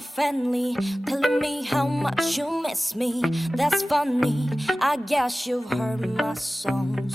friendly, telling me how much you miss me. That's funny, I guess you've heard my songs.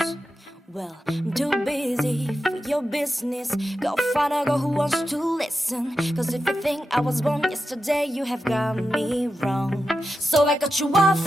Well, I'm too busy for your business. Go find a girl who wants to listen. Cause if you think I was born yesterday, you have got me wrong. So I cut you off,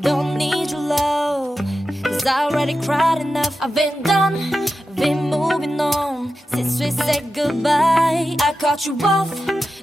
don't need your love. Cause I already cried enough. I've been done, I've been moving on. Since we said goodbye, I cut you off,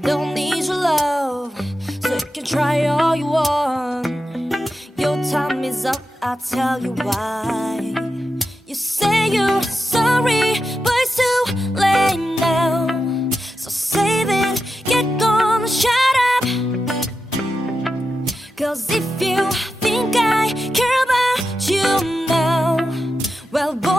don't need your love. So you can try all you want. Your time is up, I'll tell you why.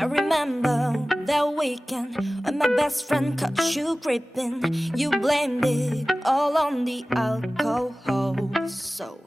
I remember that weekend when my best friend caught you creeping. You blamed it all on the alcohol. So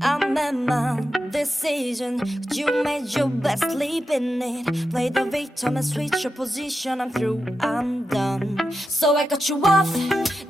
I made my decision. You made your best sleep in it. Play the victim and switch your position. I'm through, I'm done. So I cut you off.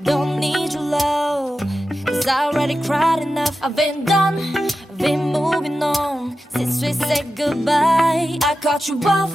Don't need your love. Cause I already cried enough. I've been done. Been moving on. Since we said goodbye, I cut you off.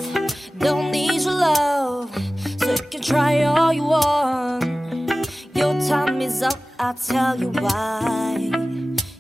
Don't need your love. So you can try all you want. Your time is up, I'll tell you why.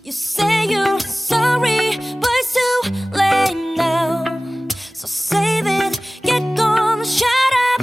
You say you're sorry, but it's too late now. So save it, get gone, shut up.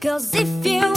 Cause if you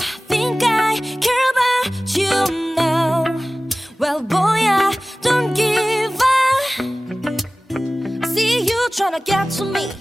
get to me,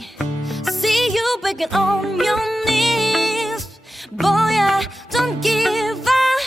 see you begging on your knees. Boy, I don't give up.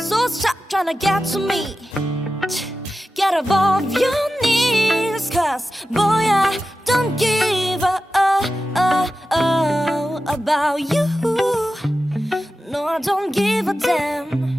So stop trying to get to me. Get above your knees. Cause boy, I don't give a about you. No, I don't give a damn.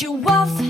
Cut you off,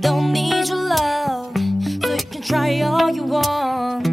don't need your love. So you can try all you want.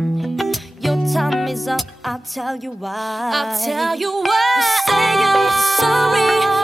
Your time is up, I'll tell you why. I'll tell you why. You say you're sorry,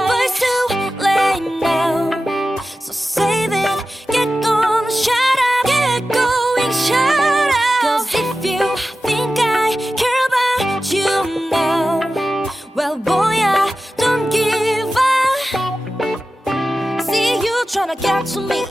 Get to me.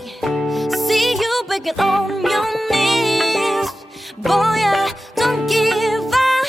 See you begging on your knees. Boy, I don't give up.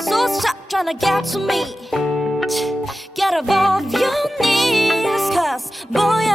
So stop trying to get to me. Get above your knees, cause boy,